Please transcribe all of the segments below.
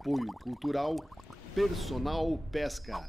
Apoio Cultural Personal Pesca.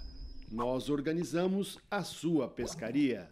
Nós organizamos a sua pescaria.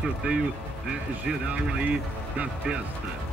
Sorteio é, geral aí da festa.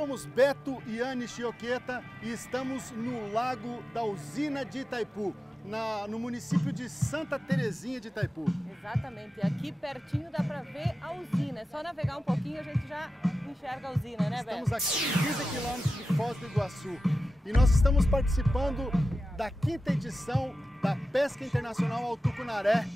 Somos Beto e Anne Chioqueta e estamos no Lago da Usina de Itaipu, na, no município de Santa Terezinha de Itaipu. Exatamente, aqui pertinho dá para ver a usina, é só navegar um pouquinho a gente já enxerga a usina, né Beto? Estamos a 15 quilômetros de Foz do Iguaçu e nós estamos participando da quinta edição da Pesca Internacional ao Tucunaré,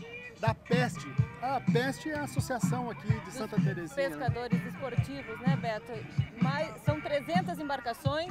da PEST. A PEST é a associação aqui de Santa Terezinha. né? Pescadores né? esportivos, né Beto? Mais, são 300 embarcações.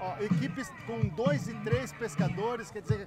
Ó, equipes com dois e três pescadores, quer dizer,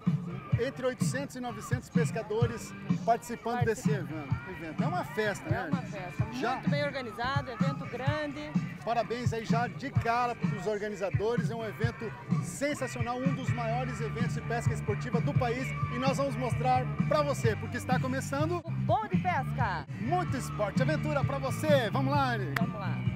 entre 800 e 900 pescadores participando desse evento. É uma festa, é né? É uma festa, já... muito bem organizado, evento grande. Parabéns aí já de cara para os organizadores, é um evento sensacional, um dos maiores eventos de pesca esportiva do país e nós vamos mostrar para você, porque está começando Bom de Pesca. Muito esporte, aventura para você. Vamos lá, Anny. Vamos lá.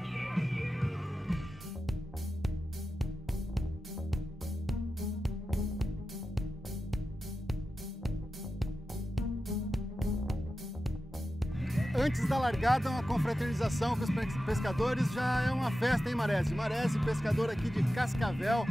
antes da largada, uma confraternização com os pescadores, já é uma festa, hein, Marese? Marese, pescador aqui de Cascavel.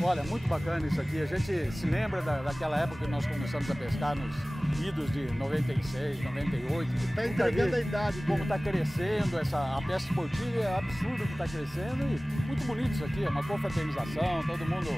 Olha, muito bacana isso aqui. A gente se lembra da, daquela época que nós começamos a pescar nos idos de 96, 98. Está entregando a idade. Como está crescendo, essa, a pesca esportiva é absurdo que está crescendo e muito bonito isso aqui, é uma confraternização, todo mundo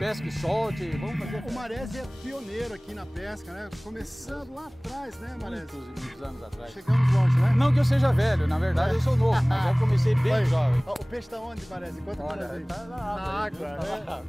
pesca e solte, vamos fazer. O Marese é pioneiro aqui na pesca, né? Começando lá atrás, né, Marese? Muitos, muitos anos atrás. Chegamos longe, né? Não que eu seja velho, na verdade é. eu sou novo, mas eu comecei bem Oi, jovem. O peixe está onde, Marese? Conta Olha, tá na água. Na água, né?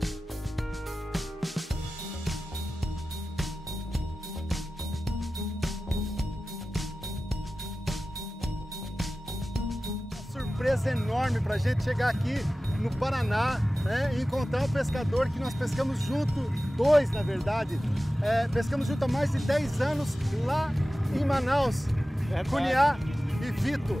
Surpresa enorme para a gente chegar aqui no Paraná né, e encontrar um pescador que nós pescamos junto, dois na verdade, é, pescamos junto há mais de 10 anos lá em Manaus, É Cunhá e Vito.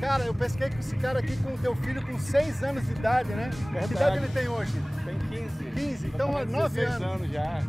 Cara, eu pesquei com esse cara aqui com o teu filho com 6 anos de idade, né? Verdade. Que idade ele tem hoje? Tem 15. 15, então há 9 anos. anos já.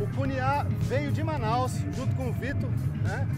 O Cunhá veio de Manaus junto com o Vito, né?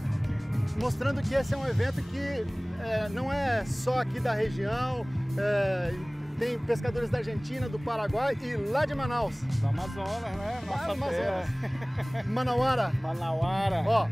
mostrando que esse é um evento que é, não é só aqui da região, é, tem pescadores da Argentina, do Paraguai e lá de Manaus. Do Amazonas, né? Nossa. Amazonas. Manauara. Manauara. Ó,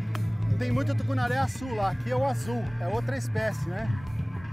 tem muito tucunaré azul lá, aqui é o azul, é outra espécie, né?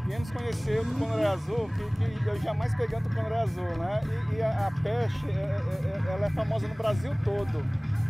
Viemos conhecer o tucunaré azul, que, que eu jamais peguei um tucunaré azul, né? E, e a, a peixe, é, é, ela é famosa no Brasil todo.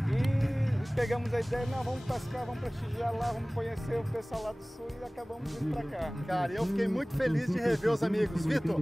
E pegamos a ideia, não, vamos pescar, vamos prestigiar lá, vamos conhecer o pessoal lá do sul e acabamos vindo pra cá. Cara, eu fiquei muito feliz de rever os amigos. Vitor,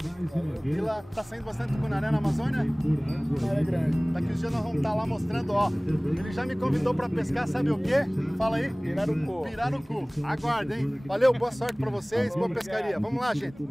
e lá tá saindo bastante tucunaré na Amazônia? É grande. Daqui uns dias nós vamos estar lá mostrando, ó. Ele já me convidou para pescar, sabe o quê? Fala aí. Pirarucu. Pirarucu. Aguarda, hein? Valeu, boa sorte para vocês, boa pescaria. Vamos lá, gente.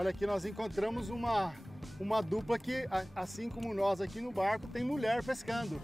Olha aqui, nós encontramos uma, uma dupla que, assim como nós aqui no barco, tem mulher pescando.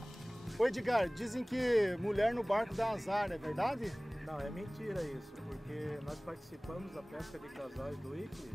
Ô Edgar, dizem que mulher no barco dá azar, é verdade? Não, é mentira isso, porque nós participamos da pesca de casais do ICLE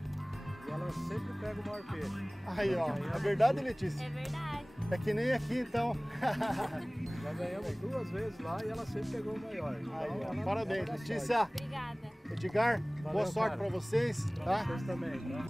e ela sempre pega o maior peixe. Aí, ó. É verdade, Letícia? É verdade. É que nem aqui, então. Já ganhamos duas vezes lá e ela sempre pegou o maior. Então, Aí, ela- Parabéns, ela Letícia. Obrigada. Edgar, Valeu, boa sorte pra vocês, Pra tá? vocês também, tá?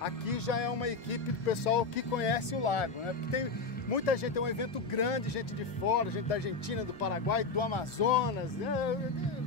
Aqui já é uma equipe do pessoal que conhece o lago, né? Porque tem muita gente, é um evento grande, gente de fora, gente da Argentina, do Paraguai, do Amazonas, né?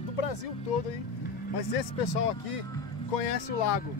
do Brasil todo aí. Mas esse pessoal aqui conhece o lago.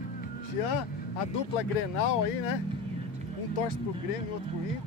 Jean, a dupla Grenal aí, né? Um torce pro Grêmio, outro pro Rio.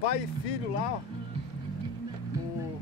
Pai e filho lá, ó. O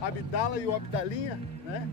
Abdala e o Abdalinha, né?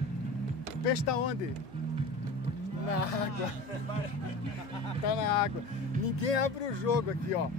O peixe tá onde? Na água. tá na água. Ninguém abre o jogo aqui, ó.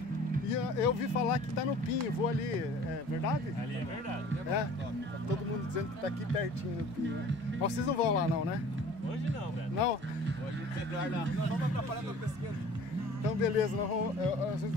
E eu, eu ouvi falar que tá no Pinho, vou ali. É verdade? Ali é verdade. É? Tá todo mundo dizendo que tá aqui pertinho no Pinho, né? Mas vocês não vão lá não, né? Hoje não, velho. Não? Hoje Nós vamos atrapalhar a pesquisa. Então beleza, nós vamos, eu- eu- vocês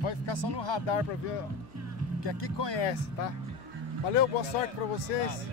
vai ficar só no radar pra ver que aqui conhece, tá? Valeu, boa sorte pra vocês.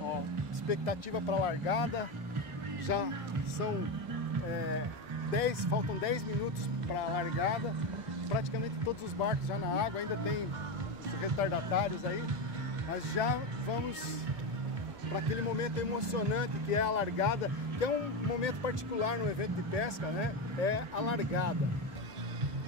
Ó, expectativa pra largada. Já são é, 10, faltam 10 minutos pra largada. Praticamente todos os barcos já na água, ainda tem os retardatários aí. Mas já vamos para aquele momento emocionante que é a largada, que é um momento particular no evento de pesca, né? É a largada.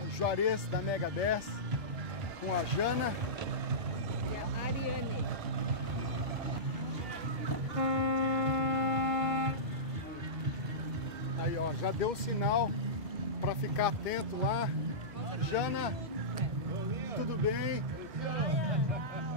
O Juarez da Mega 10 com a Jana. E a Ariane. Aí, ó, já deu o sinal para ficar atento lá. Jana, tudo bem?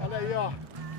Olha aí, ó.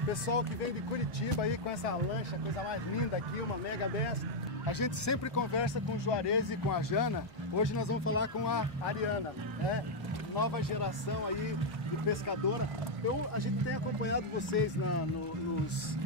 Pessoal que vem de Curitiba aí com essa lancha, coisa mais linda aqui, uma Mega 10. A gente sempre conversa com o Juarez e com a Jana. Hoje nós vamos falar com a Ariana, né? Nova geração aí de pescadora. Eu, a gente tem acompanhado vocês na- no- nos,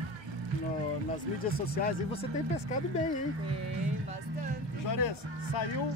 no- nas mídias sociais e você tem pescado bem, hein? Tem bastante. Juarez, saiu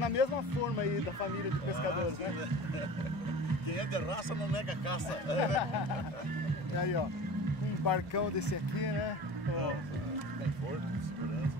na mesma forma aí da família de pescadores, né? Quem é de raça não nega caça. E aí, ó, um barcão desse aqui, né? Conforto, segurança.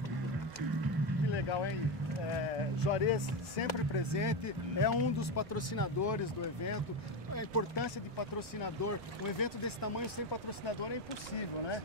Que legal, hein? É, Juarez sempre presente, é um dos patrocinadores do evento. A importância de patrocinador, um evento desse tamanho sem patrocinador é impossível, né?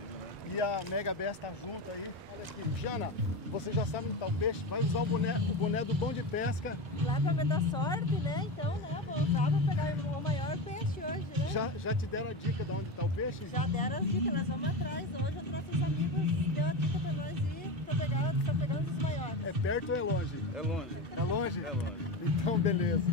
E a Mega Best está junto aí. Olha aqui, Jana, você já sabe onde está o peixe, vai usar o boné, o boné do bom de pesca. Lá pra me dar sorte, né? Então, né? Vou usar pra pegar o maior peixe hoje, né? Já, já te deram a dica de onde está o peixe? Já deram as dicas, nós vamos atrás. Hoje eu trouxe os amigos, deu a dica pra nós ir pra pegar, pra pegar os maiores. É perto ou é longe? É longe. É longe? É longe. Então, beleza.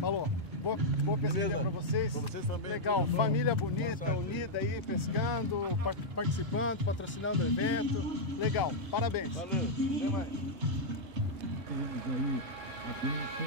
Falou. Boa, boa Beleza. pra vocês. Pra vocês também, Legal. tudo bom? Família bonita, unida aí, pescando, par- participando, patrocinando o evento. Legal. Parabéns. Valeu. Até mais. Temos aí a bênção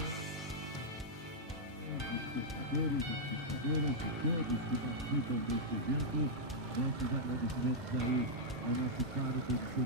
dos pescadores, pescadoras, todos que participam deste evento. Nossos agradecimentos aí ao nosso caro professor.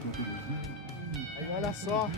Aí olha só,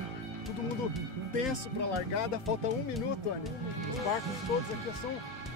todo mundo penso para a largada, falta um minuto, Anny. Os barcos todos aqui, são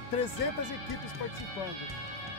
300 equipes participando.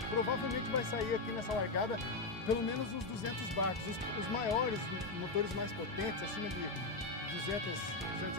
Provavelmente vai sair aqui nessa largada pelo menos uns 200 barcos. Os, os maiores, motores mais potentes, acima de 200, 200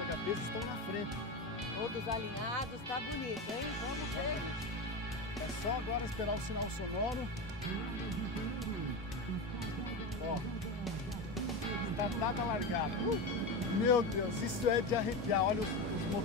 HPs, estão na frente. Todos alinhados, tá bonito, hein? Vamos ver. É só agora esperar o sinal sonoro. Ó, tá dada a largada. Uh, meu Deus, isso é de arrepiar. Olha os, os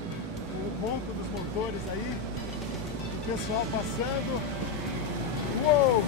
o ronco dos motores aí. O pessoal passando. Uou!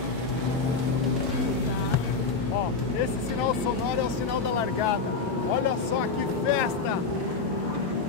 Ó, esse sinal sonoro é o sinal da largada. Olha só que festa!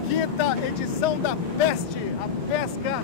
Quinta edição da Peste, a pesca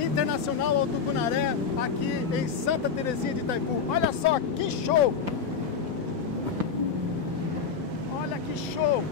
internacional ao tucunaré, aqui em Santa Terezinha de Itaipu. Olha só que show! Olha que show!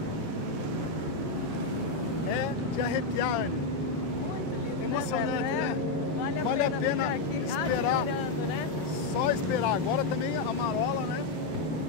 É de arrepiar, Anny. Muito lindo, Emocionante, né? né? Vale a Vale a pena, pena ficar aqui esperar. né? Só esperar. Agora também a marola, né?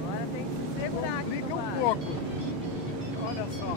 Agora tem que se segurar aqui Complica um pouco. Olha só.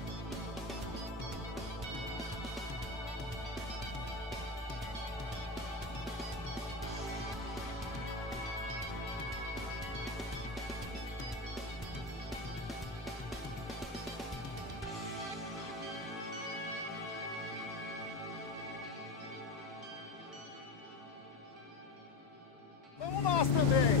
Nós também.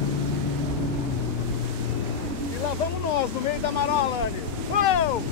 E lá vamos nós, no meio da marola, Anne. Uou!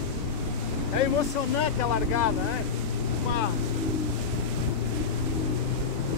É emocionante a largada, né? Uma...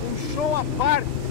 Um show à parte.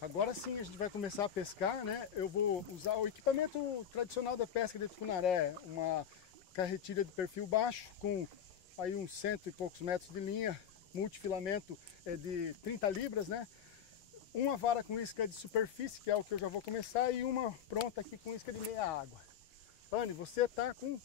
Agora sim a gente vai começar a pescar, né? Eu vou usar o equipamento tradicional da pesca de tucunaré, uma carretilha de perfil baixo com aí uns cento e poucos metros de linha, multifilamento é de 30 libras, né? Uma vara com isca de superfície, que é o que eu já vou começar, e uma pronta aqui com isca de meia água. Anne, você tá com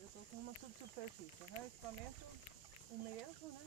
Eu tô com uma subsuperfície, né? Equipamento o mesmo, né?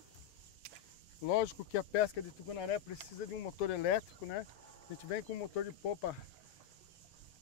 Lógico que a pesca de tucunaré precisa de um motor elétrico, né? A gente vem com o motor de popa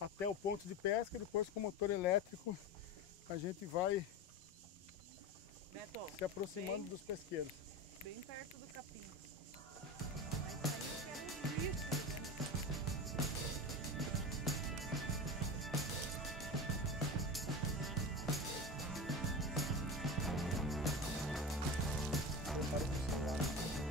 até o ponto de pesca, depois com o motor elétrico a gente vai Beto, se aproximando bem, dos pesqueiros. bem perto do capim.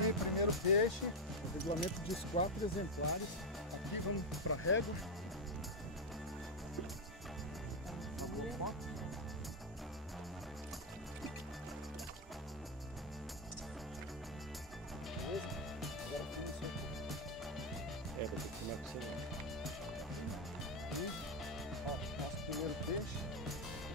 Né? E primeiro peixe, o regulamento diz quatro exemplares. Aqui vamos para a régua.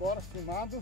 Embora, filmado.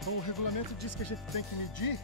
Então, o regulamento diz que a gente tem que medir,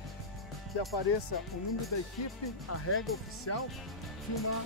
que apareça o número da equipe, a regra oficial, filmar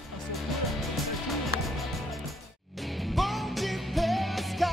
a pesca!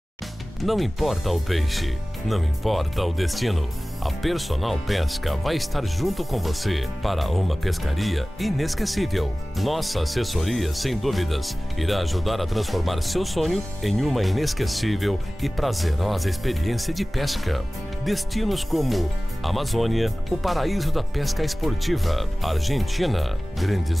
Não importa o peixe, não importa o destino. A Personal Pesca vai estar junto com você para uma pescaria inesquecível. Nossa assessoria, sem dúvidas, irá ajudar a transformar seu sonho em uma inesquecível e prazerosa experiência de pesca. Destinos como Amazônia, o paraíso da pesca esportiva, Argentina, grandes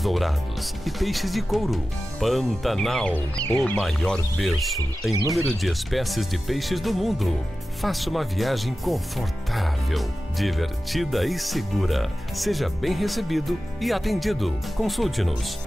dourados e peixes de couro. Pantanal, o maior berço em número de espécies de peixes do mundo. Faça uma viagem confortável, divertida e segura. Seja bem recebido e atendido. Consulte-nos.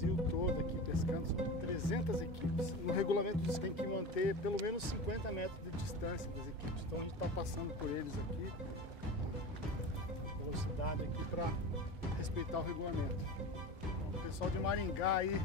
Brasil todo aqui pescando, são 300 equipes. No regulamento diz que tem que manter pelo menos 50 metros de distância das equipes. Então a gente está passando por eles aqui velocidade aqui para respeitar o regulamento. O pessoal de Maringá aí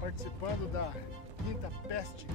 participando da quinta peste.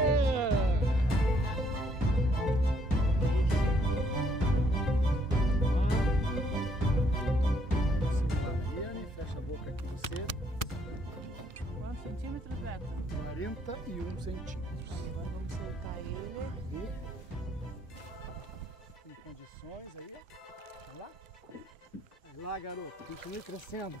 Garoto. Continue crescendo.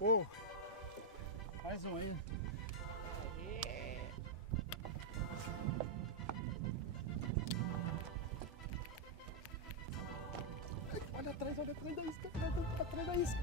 Oh. Mais um aí. Olha atrás, olha atrás da isca, atrás da- isca.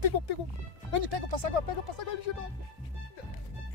Pegou, pegou. Andy, pega o passaguá, pega o passaguá de novo.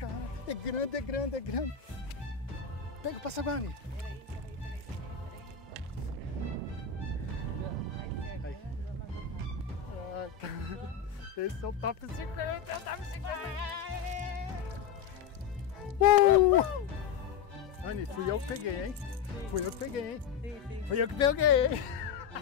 Cara, é grande, é grande, é grande. Pega o passaguá, Andy. 50. Esse é o top 50, é o top 50. Uh! Fui eu que peguei, hein? Fui eu que peguei, hein? Fui eu que peguei, hein?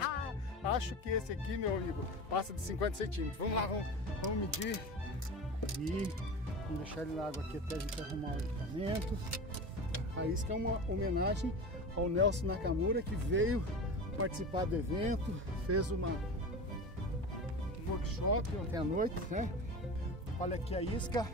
Acho que esse aqui, meu amigo, passa de 50 centímetros. Vamos lá, vamos, vamos medir. E vamos deixar ele na água aqui até a gente arrumar o equipamento. A isso é uma homenagem ao Nelson Nakamura, que veio participar do evento, fez uma workshop ontem à noite, né? Olha aqui a isca,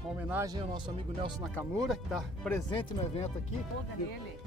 uma homenagem ao nosso amigo Nelson Nakamura, que está presente no evento aqui. Foga nele.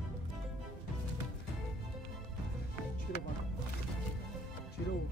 Tira o banco. Tira o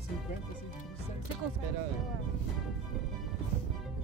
50 centímetros. Você consegue?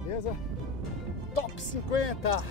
Beleza? Top 50!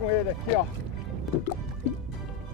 Com ele aqui, ó.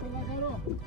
Vai lá, garoto.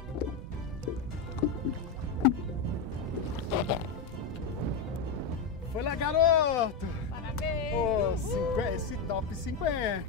Foi lá, garoto! Parabéns! Ô, 50, esse top 50.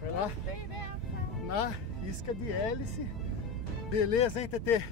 Foi lá na isca de hélice. Beleza, hein, TT?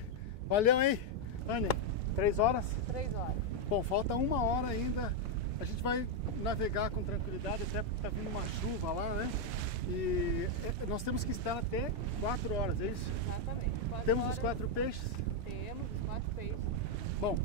Valeu, hein? Anne, três horas? Três horas. Bom, falta uma hora ainda. A gente vai navegar com tranquilidade, até porque tá vindo uma chuva lá, né? E é, nós temos que estar até quatro horas, é isso? Exatamente. Quatro Temos horas. os quatro peixes? Temos os quatro peixes. Bom,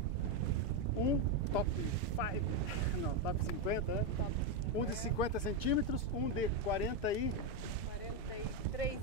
um top 5, não, top 50, né? Top Um de 50 centímetros, um de 40 e 43,5,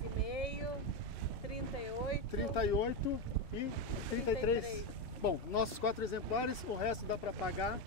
38. 38 e 33. 33. Bom, nossos quatro exemplares, o resto dá para pagar.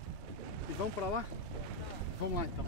E vamos para lá? Vamos lá então.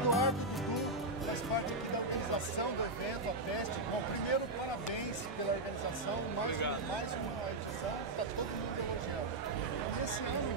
Eduardo Dudu faz parte aqui da organização do evento, a Peste. Bom, primeiro, parabéns pela organização. Mais, mais uma edição, está todo mundo elogiando. E esse ano,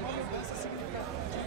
uma mudança significativa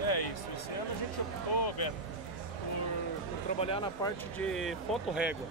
para É isso. Esse ano a gente optou, Beto, por trabalhar na parte de fotorrégua,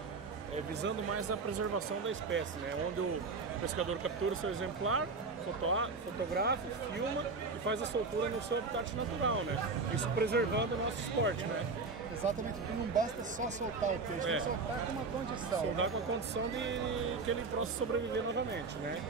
é, visando mais a preservação da espécie, né? Onde o pescador captura o seu exemplar, foto- fotografa, filma e faz a soltura no seu habitat natural, né? Isso preservando o nosso esporte, né? Exatamente, porque não basta só soltar o peixe, tem É. que soltar com uma condição. Soldar com a condição de que ele possa sobreviver novamente, né?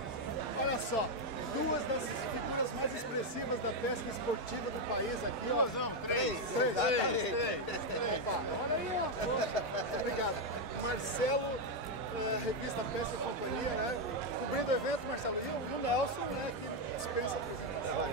Olha só, duas das figuras mais expressivas da pesca esportiva do país aqui, ó. Não, três. Três, três. Opa, olha aí, ó. Obrigado. Marcelo, eh, revista Pesca e Companhia, né? Cobrindo o evento, Marcelo. E o- Nelson, né, que dispensa apresentação,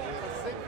sempre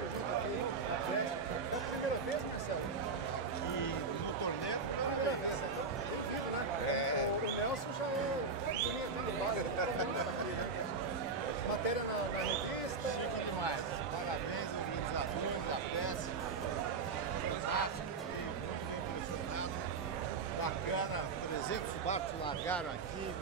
largaram aqui.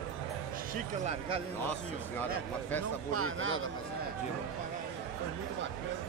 Chique largar ali no Nossa rio, Senhora, né? uma festa Não bonita, né, pararam, da Festa né? Esportiva. Não pararam. Foi muito bacana.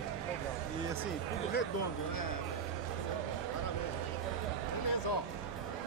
E assim, tudo redondo, né? Parabéns. Beleza, ó.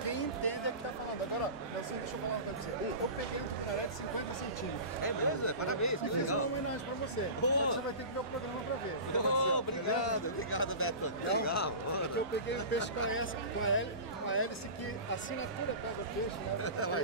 Quem entende é que tá falando. Agora, Nelson, deixa eu falar uma coisa pra você. Eu peguei um tucaré de 50 centímetros. É mesmo? Parabéns, E que fiz legal. uma homenagem pra você. Boa. Que Você vai ter que ver o programa pra ver. que Oh, obrigado, obrigado, Beto. Que Então, legal. Porque eu peguei um peixe com a hélice, com a hélice, com a hélice que a assinatura tava peixe, né? A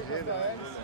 hélice.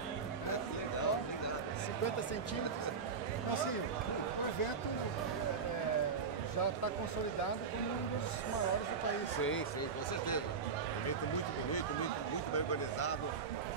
Legal, obrigado. 50 centímetros. Então, assim, o evento é, já está consolidado como um dos maiores do país. Sim, sim, com certeza. Evento muito bonito, muito, muito bem organizado.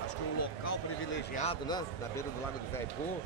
Acho que um local privilegiado, né? Na beira do Lago do Itaipu.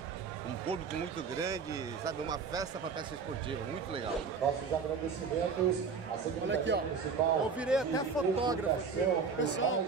Um público muito grande, sabe? Uma festa para pesca esportiva, muito legal. Nossos agradecimentos à Olha Secretaria aqui, ó. Municipal. Eu virei até fotógrafo. pessoal,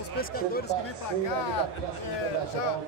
os pescadores que vêm parceiro cá, é, já,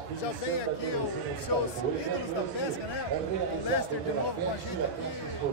de já vem aqui os de seus ídolos da pesca, né? É O Lester de novo com a gente aqui. O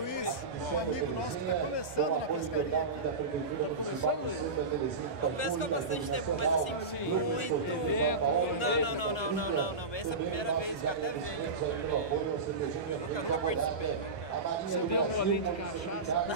Luiz, de um amigo nosso que está começando com na pescaria. legal de de Itaipu, pesco há da bastante tempo, mas assim, muito Não, não, não, não, não, não, não. Essa é a primeira vez que eu até agradecimentos aí pelo apoio ao cervejinho feito da molhada. A Marinha do Brasil, Polícia Militar,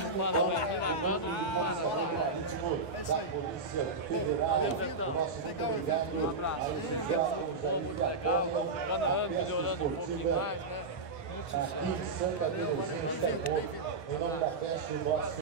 Marítimo da Polícia Federal. O muito esses órgãos aí que apoiam a pesca esportiva aqui em Santa Terezinha de Itaipu. Em nome da pesca, o nosso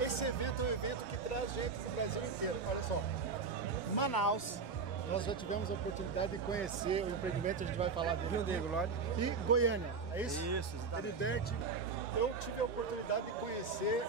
Esse evento é um evento que traz gente do Brasil inteiro. Olha só, Manaus, nós já tivemos a oportunidade de conhecer o empreendimento, a gente vai falar dele. Rio Negro, lógico. E Goiânia, é isso? Isso, exatamente. Eu tive a oportunidade de conhecer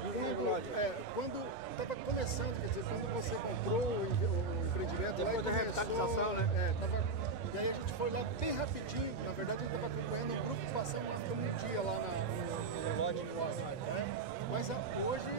quando, é, quando estava começando, quer dizer, quando você comprou o, o empreendimento lá e Depois da começou, revitalização, né? É, tava, e aí a gente foi lá bem rapidinho, na verdade a gente estava acompanhando um grupo, passamos um dia lá na, no, relógio Costa, né? Mas a- hoje,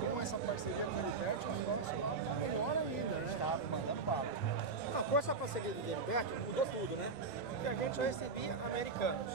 com essa parceria com o Heriberti, o negócio é melhor ainda, né? Está mandando papo. Ah, com essa parceria do Heriberto, mudou tudo, né? Porque a gente já recebia americanos.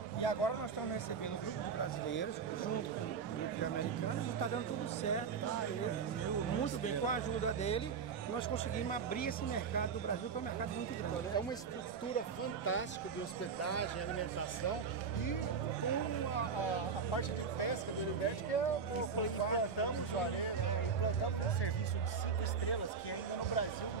E agora nós estamos recebendo um grupo de brasileiros, junto com um grupo de americanos, e está dando tudo certo, tá? E muito bem, com a ajuda dele, nós conseguimos abrir esse mercado do Brasil, que é um mercado muito grande. É uma estrutura fantástica de hospedagem, alimentação e com a, a- a parte de pesca do Heriberti, que é o implantamos, implantamos um serviço de cinco estrelas que ainda no Brasil não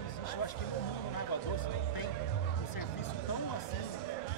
existe. Eu acho que no mundo na Água Doce não tem um serviço tão assim,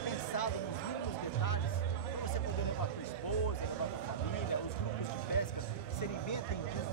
pensado nos mínimos detalhes, para você poder levar a sua esposa, levar a sua família, os grupos de pesca serem bem atendidos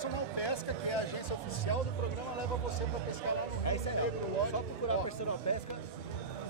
É Personal Pesca, que é a agência oficial do programa, leva você para pescar lá no Rio É isso aí, lógico. Só procurar Ó, Personal Pesca.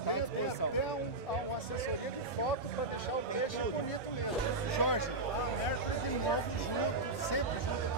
Tem tem até um, uma assessoria de foto para deixar o peixe bonito mesmo. Jorge, Humberto de novo junto, sempre junto.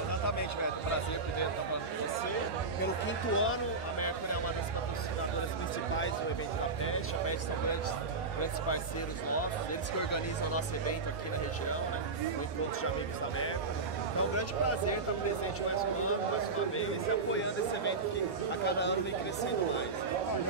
Exatamente, velho. Prazer primeiro estar falando com você. Pelo quinto ano, a Mercury é uma das patrocinadoras principais do evento da PET. A PET são grandes, grandes parceiros nossos, eles que organizam o nosso evento aqui na região, né? Encontro de amigos da. Então, é um grande prazer estar presente mais um ano, mais uma vez, e apoiando esse evento que a cada ano vem crescendo mais.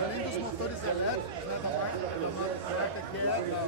Além dos motores elétricos né, da marca, da marca que é da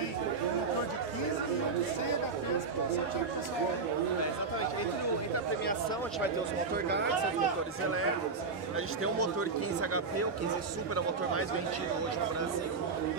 tem um motor de 15 e um de 100 HPs que são tipo pessoal. É, exatamente. Entre a premiação, a gente vai ter os motor guards, os motores elétricos. A gente tem um motor 15 HP, o 15 Super é o motor mais vendido hoje no Brasil.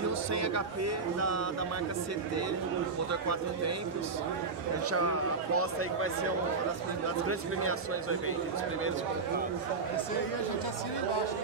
E o 100 HP da, da marca CT, motor 4 tempos. A gente aposta aí que vai ser uma das, das grandes premiações do evento, dos primeiros concursos. Esse aí a gente assina embaixo.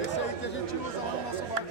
Esse aí que a gente usa lá no nosso barco.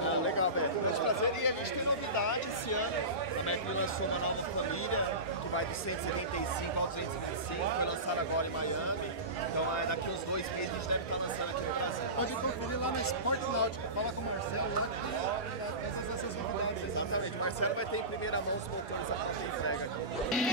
Ah, legal, velho. Grande prazer. E a gente tem novidade esse ano. A Mercury lançou uma nova família que vai de 175 ao 225. Foi lançada agora em Miami. Então é, daqui uns dois meses a gente deve estar lançando aqui no Brasil. Pode conferir lá na Sport Náutica. Fala com o Marcelo lá que tem essas novidades. Exatamente. Marcelo vai ter em primeira mão os motores a pronta entrega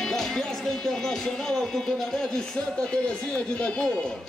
da Festa Internacional Autocunaré de Santa Terezinha de Itaipu.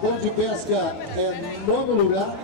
Bom de pesca é nono lugar,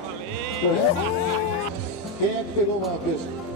correto? Quem é que pegou uma pesca?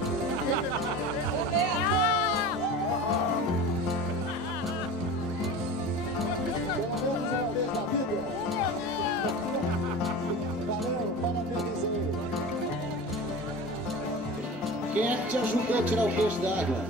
Tirar o peixe da água?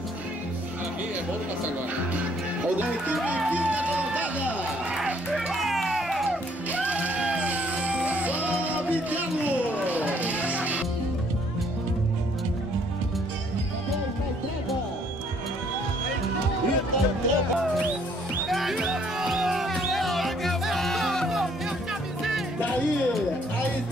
É bom passar agora.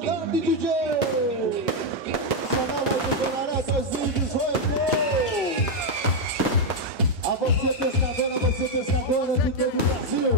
Saudade, DJ! Sonal do Guarará 2018! A você pescadora, a você pescadora de todo o Brasil,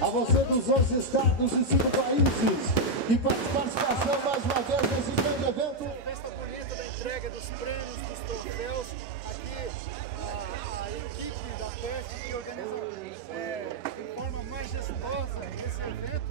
a você dos 11 estados e 5 países, que faz participação mais uma vez nesse grande evento. Festa bonita da entrega dos prêmios, dos troféus. Aqui a, a equipe da PET que organiza é, de forma majestosa esse evento,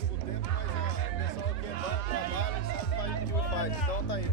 tempo, mas é, o pessoal que é bom, sabe faz o que faz. Então tá aí.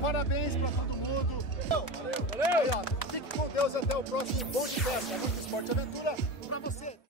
Parabéns pra todo mundo. Valeu, valeu. Aí, ó, fique com Deus até o próximo Bom Pesca. Muito esporte aventura pra você.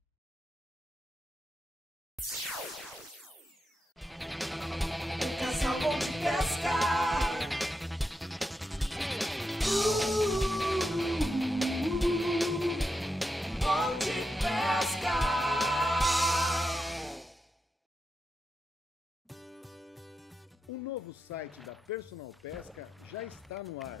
Site da Personal Pesca já está no ar.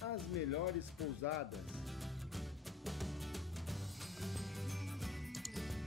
As melhores pousadas.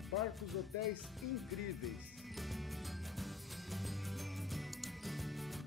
Barcos hotéis incríveis.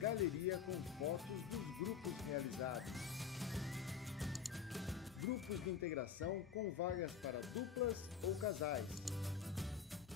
Galeria com fotos dos grupos realizados. Grupos de integração com vagas para duplas ou casais.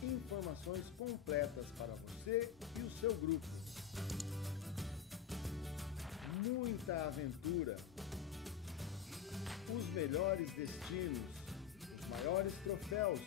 Informações completas para você e o seu grupo. Muita aventura. Os melhores destinos. Os maiores troféus.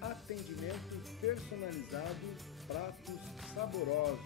Atendimento personalizado. Pratos saborosos.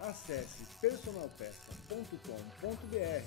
Acesse personalpesca.com.br.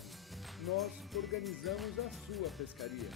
Nós organizamos a sua pescaria.